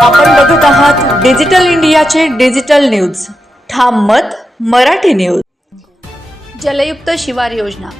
आपण बघूत आहात डिजिटल इंडियाचे डिजिटल न्यूज. ठाम मत मराठी न्यूज. जलयुक्त शिवार योजना.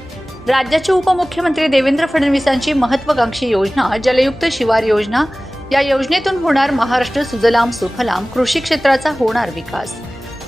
राज्याचे उपमुख्यमंत्री देवेंद्र फडणवीसांची महत्वाकांक्षी योजना जलयुक्त शिवार योजना. या योजनेतून होणार महाराष्ट्र सुजलाम सुफलाम कृषी क्षेत्राचा होणार विकास.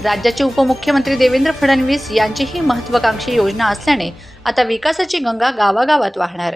राज्याचे उपमुख्यमंत्री देवेंद्र फडणवीस यांची ही महत्वाकांक्षी योजना असल्याने आता विकासाची गंगा गावागावात वाहणार.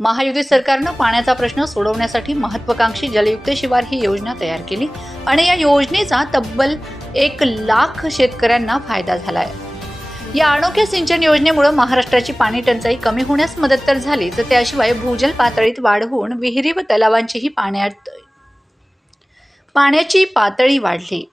महायुती सरकारनं पाण्याचा प्रश्न सोडवण्यासाठी महत्वाकांक्षी जलयुक्त शिवार ही योजना तयार केली आणि या योजनेचा तब्बल एक लाख शेतकऱ्यांना फायदा झाला आहे या अनोख्या सिंचन योजनेमुळे महाराष्ट्राची पाणी टंचाई कमी होण्यास मदत तर झाली तर त्याशिवाय भूजल पातळीत वाढ होऊन विहिरी व तलावांचीही पाण्यात पाण्याची पातळी वाढली.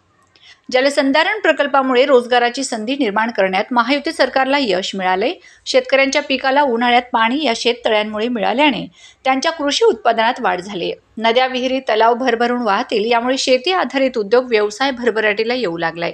जलसंधारण प्रकल्पामुळे रोजगाराची संधी निर्माण करण्यात महायुती सरकारला यश मिळाले. शेतकऱ्यांच्या पिकाला उन्हाळ्यात पाणी या शेततळ्यांमुळे मिळाल्याने त्यांच्या कृषी उत्पादनात वाढ झाली. नद्या विहिरी तलाव भरभरून वाहतील यामुळे शेती आधारित उद्योग व्यवसाय भरभराटीला येऊ लागलाय.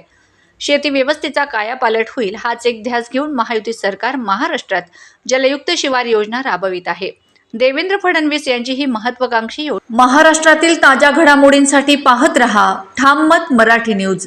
शेती व्यवस्थेचा कायापालट होईल हाच एक ध्यास घेऊन महायुती सरकार महाराष्ट्रात जलयुक्त शिवार योजना राबवित आहे. देवेंद्र फडणवीस यांची ही महत्वाकांक्षी योजना महाराष्ट्रातील ताज्या घडामोडींसाठी पाहत रहा. ठाम मत मराठी न्यूज.